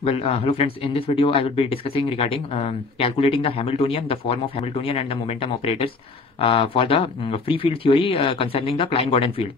Well, uh, hello friends. In this video, I will be discussing regarding um, calculating the Hamiltonian, the form of Hamiltonian and the momentum operators uh, for the um, free field theory uh, concerning the Klein-Gordon field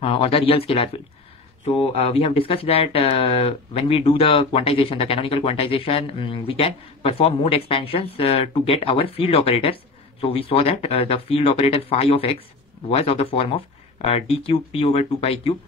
uh, or the real scalar field. So uh, we have discussed that uh, when we do the quantization, the canonical quantization, um, we can perform mode expansions to get our field operators. So we saw that the field operator phi of x was of the form of d cube p over 2 pi cube.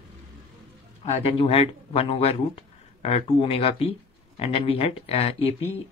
then you had 1 over root 2 omega p and then we had uh, ap e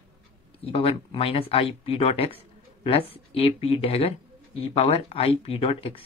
power minus i p dot x plus ap dagger e power i p dot x.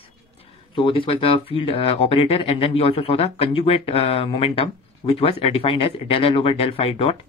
So this was the field uh, operator. And then we also saw the conjugate uh, momentum which was uh, defined as del l over del phi dot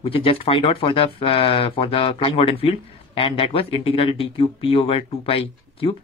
which is just phi dot for the uh, for the Klein-Gordon field. And that was integral d cube p over 2 pi cube.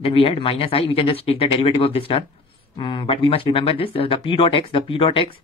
Then we had minus i. We can just take the derivative of this term. Um, but we must remember this uh, the p dot x the p dot x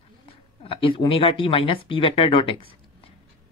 is omega t minus p vector dot x.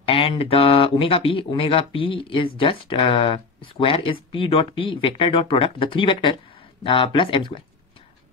And the omega p omega p is just uh, square is p dot p vector dot product the three vector uh, plus m square.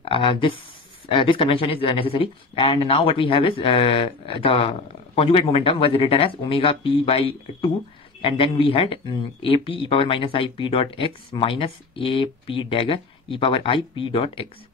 Uh, this uh, this convention is uh, necessary. And now what we have is the conjugate momentum was written as omega p by 2 and then we had um, e power minus i p dot x minus ap dagger e power i p dot x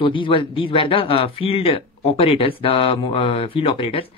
so these were these were the field operators, the uh, field operators.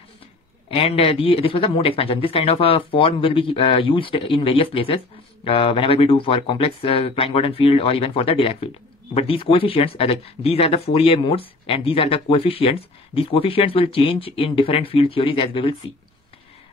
And uh, the, this was the mode expansion. This kind of a form will be uh, used in various places whenever we do for complex Klein-Gordon field or even for the Dirac field. But these coefficients are like these are the Fourier modes and these are the coefficients. These coefficients will change in different field theories as we will see.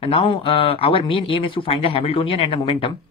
And now uh, our main aim is to find the Hamiltonian and the momentum.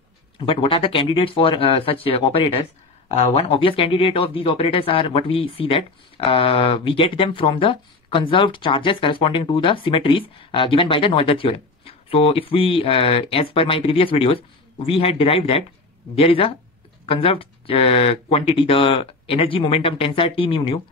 But what are the candidates for uh, such uh, operators uh, one obvious candidate of these operators are what we see that uh, we get them from the conserved charges corresponding to the symmetries uh, given by the Noether theorem. So if we, uh, as per my previous videos, we had derived that there is a conserved uh, quantity, the energy momentum tensor T mu nu,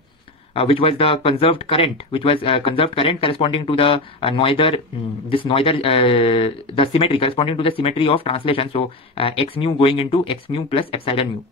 uh, which was the conserved current, which was conserved current corresponding to the Noether, um, this Noether, the symmetry corresponding to the symmetry of translation. So x mu going into x mu plus epsilon mu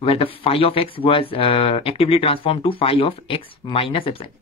where the phi of x was uh, actively transformed to phi of x minus epsilon.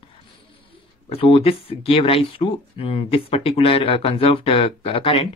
So this gave rise to um, this particular uh, conserved uh, current.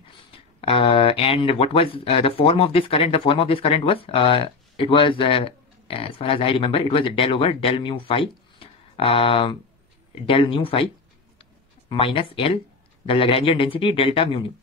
Uh, and what was uh, the form of this current? The form of this current was, it was, as far as I remember, it was del over del mu phi, um, del nu phi minus L, the Lagrangian density delta mu nu.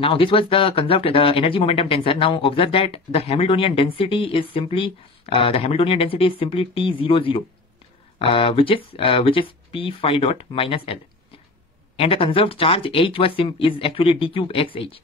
Now this was the conserved the energy momentum tensor. Now observe that the Hamiltonian density is simply uh, the Hamiltonian density is simply T zero zero, uh, which is uh, which is P phi dot minus L, and the conserved charge H was is actually d cube x H.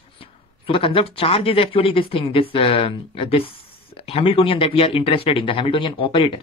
So the conserved charge is actually this thing this um, this Hamiltonian that we are interested in the Hamiltonian operator.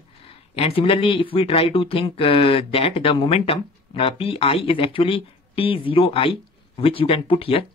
And similarly, if we try to think uh, that the momentum uh, Pi is actually T0i, which you can put here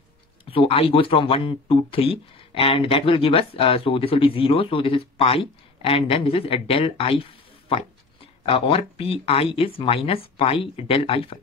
so i goes from 1 to 3 and that will give us uh, so this will be 0 so this is pi and then this is a del i phi uh, or pi is minus pi del i phi.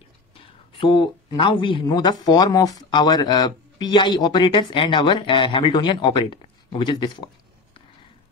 So now we know the form of our uh, pi operators and our uh, hamiltonian operator which is this form.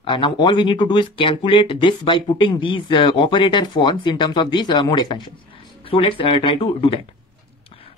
Uh, now all we need to do is calculate this by putting these uh, operator forms in terms of these mode expansions. So let's try to do that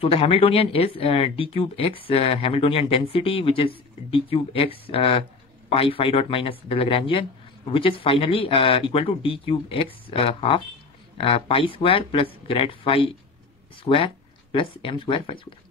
so the Hamiltonian is uh, d cube x uh, Hamiltonian density which is d cube x uh, pi phi dot minus the Lagrangian which is finally uh, equal to d cube x uh, half uh, pi square plus grad phi square plus m square phi square.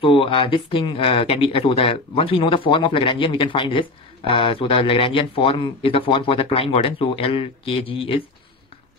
So this thing can be so the once we know the form of Lagrangian we can find this. so the Lagrangian form is the form for the Klein-Gordon. So LKG is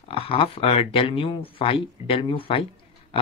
half del mu phi del mu phi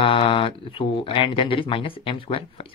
uh, so and then there is minus m square phi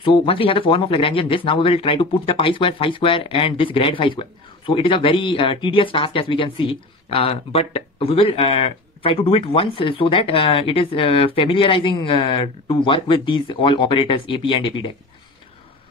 so once we have the form of Lagrangian this now we will try to put the pi square phi square and this grad phi square. So it is a very uh, tedious task as we can see. Uh, but we will uh, try to do it once so that uh, it is uh, familiarizing to work with these all operators ap and ap deck.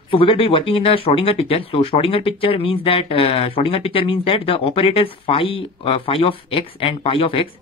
So we will be working in the Schrodinger picture. So Schrodinger picture means that uh, Schrodinger picture means that the operators phi uh, phi of x and pi of x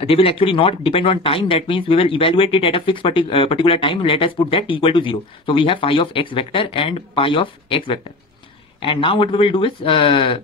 they will actually not depend on time. That means we will evaluate it at a fixed partic uh, particular time. Let us put that equal to 0. So we have phi of x vector and pi of x vector. And now what we will do is, uh,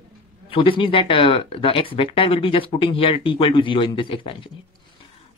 so this means that uh, the x vector will be just putting here t equal to 0 in this expansion.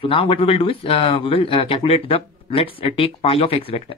So now what we will do is uh, we will uh, calculate the let's uh, take pi of x vector.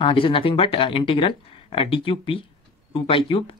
Uh, this is nothing but uh, integral uh, d cube p 2 pi cube.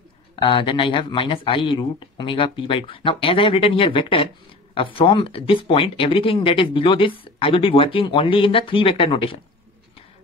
then I have minus i root omega p by 2. Now as I have written here vector from this point everything that is below this I will be working only in the three vector notation.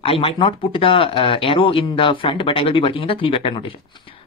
I might not put the arrow in the front but I will be working in the three vector notation.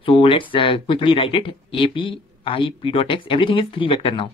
So let's quickly write it ap i p dot x everything is three vector now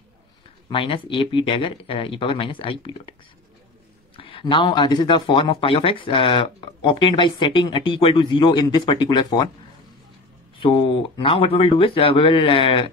minus ap dagger uh, e power minus i p dot x. Now uh, this is the form of pi of x uh, obtained by setting t equal to 0 in this particular form. So now what we will do is uh, we will uh,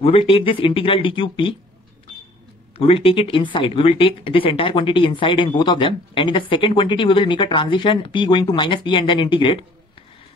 we will take this integral d cube p we will take it inside. We will take this entire quantity inside in both of them. And in the second quantity we will make a transition p going to minus p and then integrate.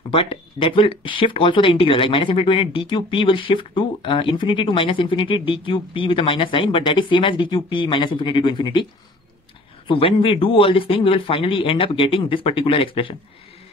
But that will shift also the integral. Like minus infinity to d cube p will shift to uh, infinity to minus infinity d cube p with a minus sign. But that is same as d cube p minus infinity to infinity. So when we do all this thing we will finally end up getting this particular expression.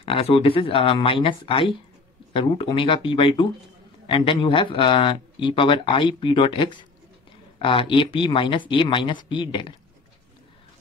Uh, so this is uh, minus i root omega p by 2 and then you have uh, e power i p dot x uh, ap minus a minus p dagger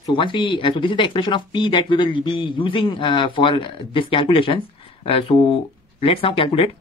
so once we uh, so this is the expression of p that we will be using for this calculations. Uh, so let's now calculate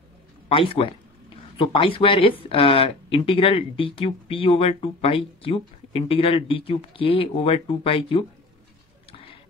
pi square. So pi square is uh, integral d cube p over 2 pi cube integral d cube k over 2 pi cube.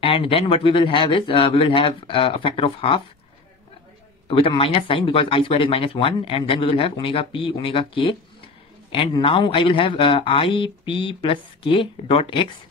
And then what we will have is uh, we will have uh, a factor of half with a minus sign because i square is minus 1 and then we will have omega p omega k and now I will have uh, i p plus k dot x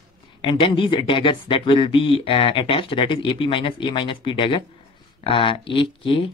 and then these daggers that will be uh, attached that is ap minus a minus p dagger uh, a k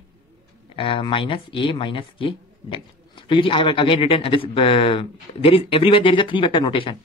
uh, minus a minus k dagger So you see I have again written this, uh, there is everywhere there is a three vector notation.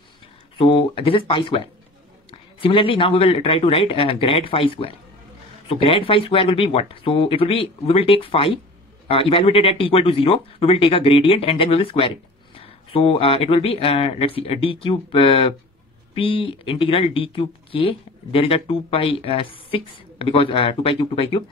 So this is pi square. Similarly now we will try to write uh, grad phi square. So grad phi square will be what? So it will be, we will take phi evaluated at t equal to 0, we will take a gradient and then we will square it. So uh, it will be, let's see, d cube p integral d cube k, there is a 2 pi 6 because 2 pi cube 2 pi cube.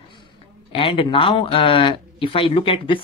And now uh, if I look at this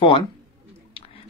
form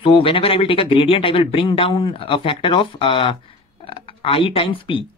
so whenever I will take a gradient I will bring down a factor of uh, i times p.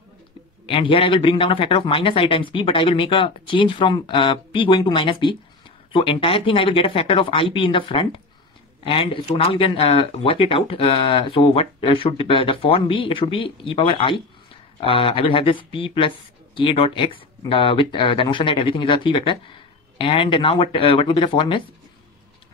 And here I will bring down a factor of minus i times p but I will make a change from uh, p going to minus p. So entire thing I will get a factor of ip in the front and so now you can uh, work it out. Uh, so what uh, should the form be? It should be e power i. I will have this p plus k dot x with the notion that everything is a 3 vector. And now what uh, what will be the form is?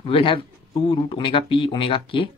We will have 2 root omega p omega k.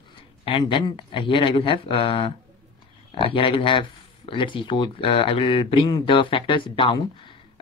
And then uh, here I will have uh, uh here I will have let's see. So uh, I will bring the factors down.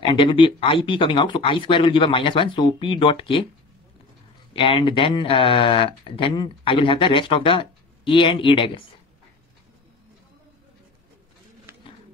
And there will be ip coming out. So i square will give a minus 1 so p dot k and then uh, then I will have the rest of the E and a daggers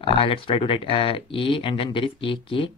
let's try to write a and then there is a k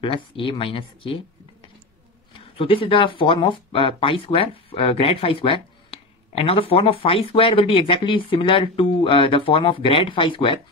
plus a minus k so this is the form of uh, pi square, uh, grad phi square. And now the form of phi square will be exactly similar to uh, the form of grad phi square.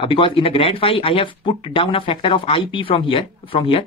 Uh, because in the grad phi, I have put down a factor of ip from here, from here.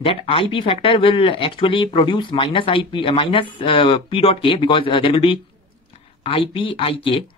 That ip factor will actually produce minus ip, uh, minus uh, p dot k because there will be ip ik.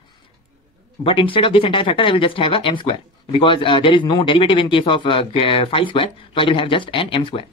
But instead of this entire factor, I will just have a m square because there is no derivative in case of phi square. So I will have just an m square.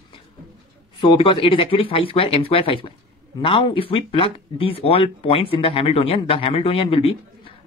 So because it is actually phi square, m square, phi square. Now if we plug these all points in the Hamiltonian, the Hamiltonian will be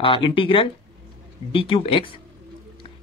uh, integral d cube x,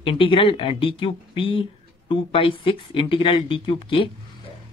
integral uh, d cube p 2 pi 6 integral d cube k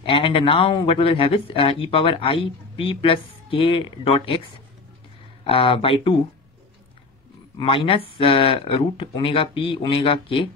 and now what we will have is uh, e power i p plus k dot x uh, by 2 minus uh, root omega p omega k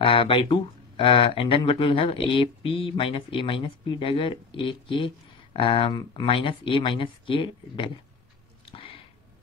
uh, by 2 uh, and then what we will have ap minus a minus p dagger ak um, minus a minus k dagger.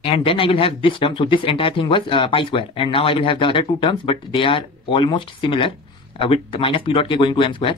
And then I will have this term. So this entire thing was uh, pi square. And now I will have the other two terms but they are almost similar with minus p dot k going to m square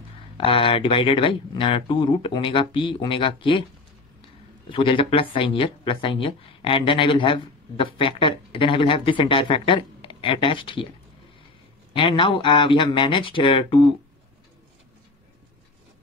divided by uh, 2 root omega p omega k so there is a plus sign here plus sign here and then I will have the factor then I will have this entire factor attached here and now uh, we have managed uh, to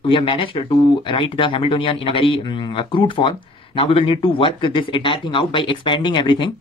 we have managed to write the Hamiltonian in a very um, crude form. Now we will need to work this entire thing out by expanding everything.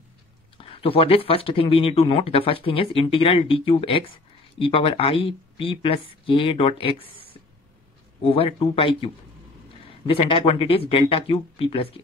So for this first thing we need to note, the first thing is integral d cube x e power i p plus k dot x over 2 pi cube. This entire quantity is delta cube p plus k.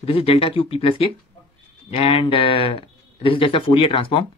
So This is delta cube p plus k and uh, this is just a Fourier transform.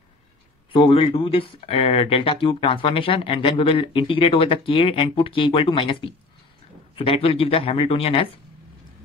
So we will do this uh, delta cube transformation and then we will integrate over the k and put k equal to minus p. So that will give the Hamiltonian as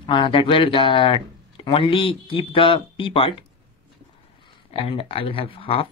uh, that will uh, only keep the p part and I will have half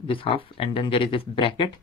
this half and then there is this bracket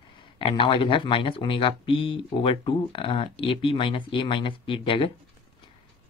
and now I will have minus omega p over 2 uh, ap minus a minus p dagger.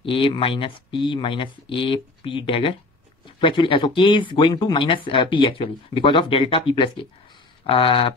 A minus p minus a p dagger. So actually uh, so k is going to minus uh, p actually because of delta p plus k. Uh,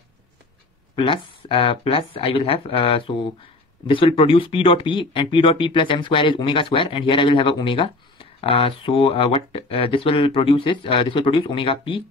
plus uh, plus I will have uh, so this will produce p dot p and p dot p plus m square is omega square and here I will have a omega. Uh, so what this will produce is this will produce omega p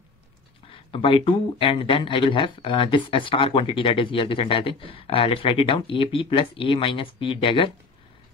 by 2 and then I will have uh, this uh, star quantity that is here this entire thing. Uh, let's write it down. Ap plus a minus p dagger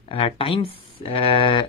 uh, times uh,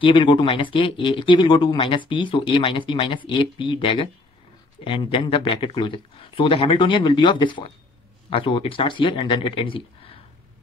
k will go to minus k a, k will go to minus p so a minus p minus a p dagger and then the bracket closes. So the Hamiltonian will be of this form. So it starts here and then it ends here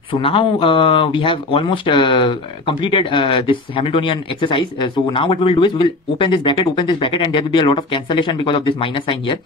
so now uh, we have almost uh, completed uh, this Hamiltonian exercise. Uh, so now what we will do is we will open this bracket, open this bracket and there will be a lot of cancellation because of this minus sign here.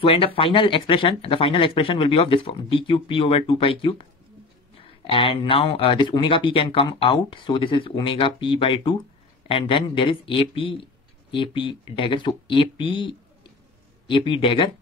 So and the final expression, the final expression will be of this form d cube p over 2 pi cube. And now uh, this omega p can come out. So this is omega p by 2 and then there is ap, ap dagger. So ap, ap dagger,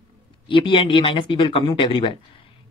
ap and a minus p will commute everywhere.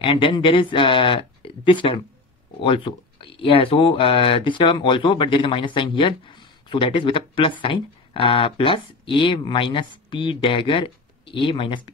And then there is uh, this term also. Yeah so uh, this term also but there is a minus sign here. So that is with a plus sign. Uh, plus a minus p dagger a minus p.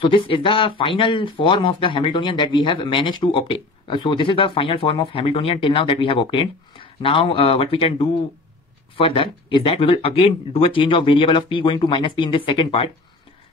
So this is the final form of the Hamiltonian that we have managed to obtain. Uh, so this is the final form of Hamiltonian till now that we have obtained. Now uh, what we can do further is that we will again do a change of variable of p going to minus p in this second part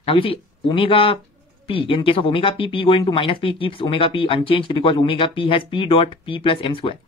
now you see omega p, in case of omega p, p going to minus p keeps omega p unchanged because omega p has p dot p plus m square.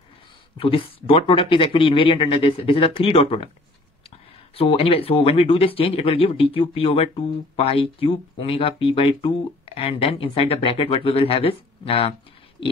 So this dot product is actually invariant under this. This is a 3 dot product. So anyway, so when we do this change, it will give d cube p over 2 pi cube omega p by 2 and then inside the bracket what we will have is uh,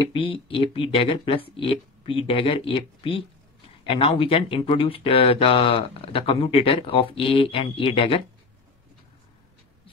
ap, ap dagger plus ap dagger ap and now we can introduce uh, the, the commutator of a and a dagger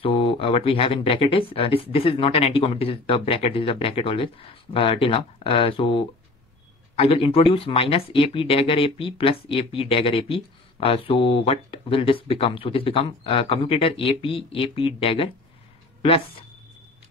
so uh, what we have in bracket is uh, this this is not an anti-comment this is the bracket this is a bracket always uh, till now. Uh, so I will introduce minus AP dagger AP plus AP dagger AP uh, so what will this become? So this become uh, commutator AP AP dagger plus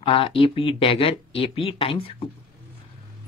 AP dagger AP times 2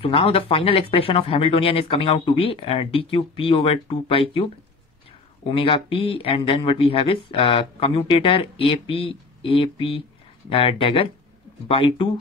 so now the final expression of Hamiltonian is coming out to be d cube p over 2 pi cube omega p and then what we have is commutator AP AP uh, dagger by 2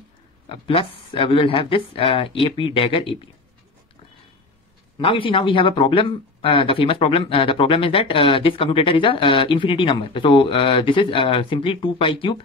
uh, plus uh, we will have this uh, AP dagger AP. Now you see now we have a problem uh, the famous problem uh, the problem is that this commutator is a infinity number. So this is simply 2 pi cube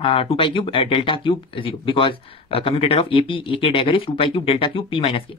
uh, 2 pi cube delta cube 0 because commutator of AP AK dagger is 2 pi cube delta cube P minus K.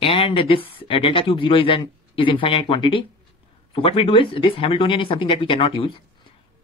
And this delta cube 0 is an is infinite quantity. So what we do is this Hamiltonian is something that we cannot use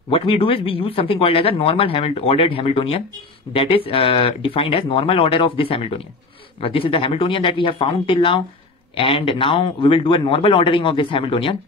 what we do is we use something called as a normal Hamil ordered Hamiltonian that is uh, defined as normal order of this Hamiltonian. Uh, this is the Hamiltonian that we have found till now and now we will do a normal ordering of this Hamiltonian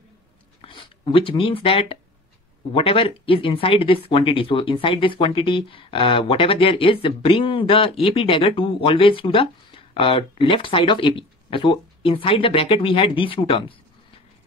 which means that whatever is inside this quantity so inside this quantity uh, whatever there is bring the AP dagger to always to the uh, left side of AP. So inside the bracket we had these two terms.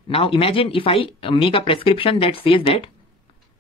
Now imagine if I make a prescription that says that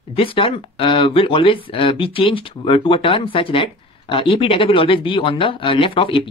this term uh, will always uh, be changed uh, to a term such that uh, AP dagger will always be on the uh, left of AP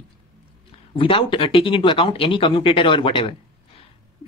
without uh, taking into account any commutator or whatever.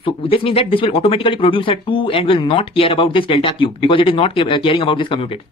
So this means that this will automatically produce a 2 and will not care about this delta cube because it is not caring about this commutator.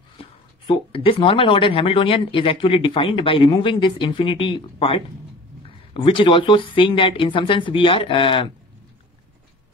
So this normal order Hamiltonian is actually defined by removing this infinity part which is also saying that in some sense we are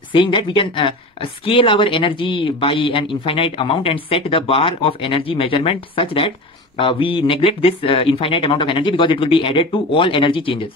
saying that we can uh, uh, scale our energy by an infinite amount and set the bar of energy measurement such that uh, we neglect this uh, infinite amount of energy because it will be added to all energy changes.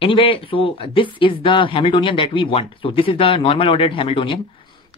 Anyway, so this is the Hamiltonian that we want. So this is the normal ordered Hamiltonian.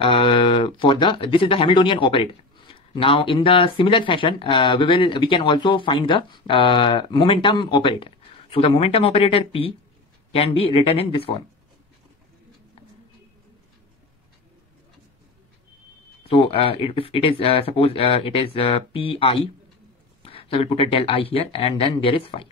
uh, for the this is the Hamiltonian operator. Now, in the similar fashion, uh, we will we can also find the momentum operator. So the momentum operator P can be written in this form. So uh, it, if it is uh, suppose uh, it is uh, pi, so I will put a del i here, and then there is phi.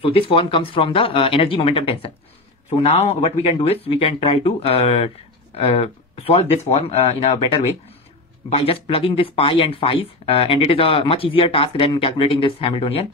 So this form comes from the uh, energy momentum tensor. So now what we can do is we can try to uh, solve this form in a better way by just plugging this pi and phi's and it is a much easier task than calculating this Hamiltonian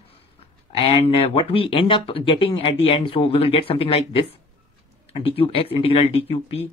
and what we end up getting at the end so we will get something like this d cube x integral d cube p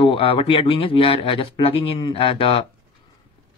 so uh, what we are doing is we are uh, just plugging in uh, the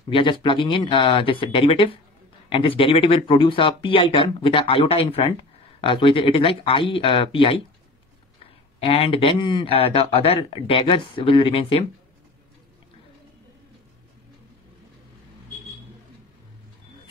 we are just plugging in this derivative and this derivative will produce a pi term with an iota in front. So it, it is like i pi and then the other daggers will remain same.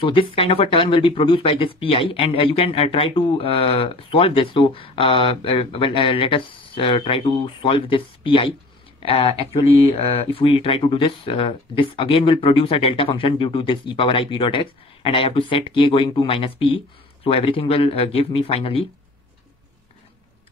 So this kind of a term will be produced by this pi and uh, you can uh, try to uh, solve this. So well let us try to solve this pi actually uh, if we try to do this uh, this again will produce a delta function due to this e power i p dot x and I have to set k going to minus p. So everything will uh, give me finally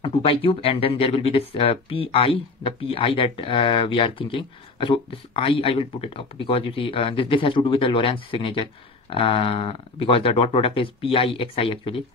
2 pi cube and then there will be this uh, pi the pi that uh, we are thinking. Uh, so this i I will put it up because you see uh, this this has to do with the Lorentz signature uh, because the dot product is pi xi actually.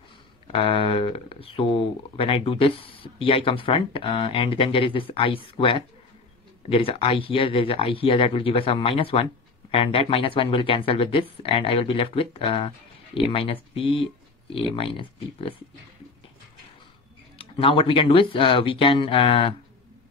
Uh, so when I do this pi comes front uh, and then there is this i square there is a i here there is a i here that will give us a minus 1 and that minus 1 will cancel with this. And I will be left with uh, a minus p a minus p plus e. now what we can do is uh, we can uh,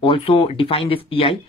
also define this pi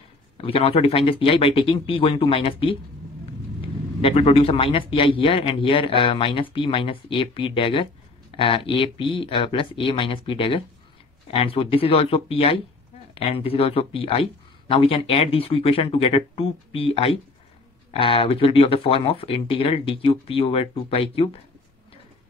we can also define this pi by taking p going to minus p. That will produce a minus pi here and here uh, minus p minus a p dagger uh, a p uh, plus a minus p dagger. And so this is also pi and this is also pi now we can add these two equations to get a 2 pi uh, which will be of the form of integral d cube p over 2 pi cube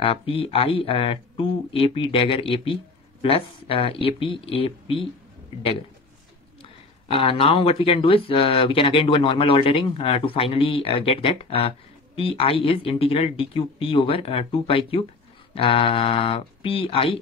uh, pi uh, 2 ap dagger ap plus uh, ap ap dagger. Uh, now what we can do is uh, we can again do a normal ordering to finally get that. Pi is integral d cube p over uh, 2 pi cube pi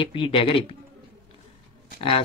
ap dagger ap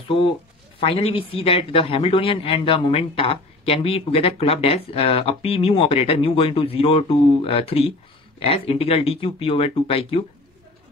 so finally we see that the Hamiltonian and the momenta can be together clubbed as uh, a p mu operator mu going to 0 to uh, 3 as integral d cube p over 2 pi cube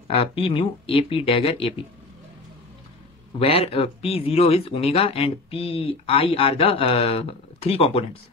uh, p mu ap dagger ap where uh, p0 is omega and pi are the uh, three components.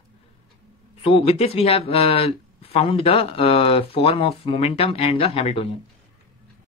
So with this we have uh, found the uh, form of momentum and the Hamiltonian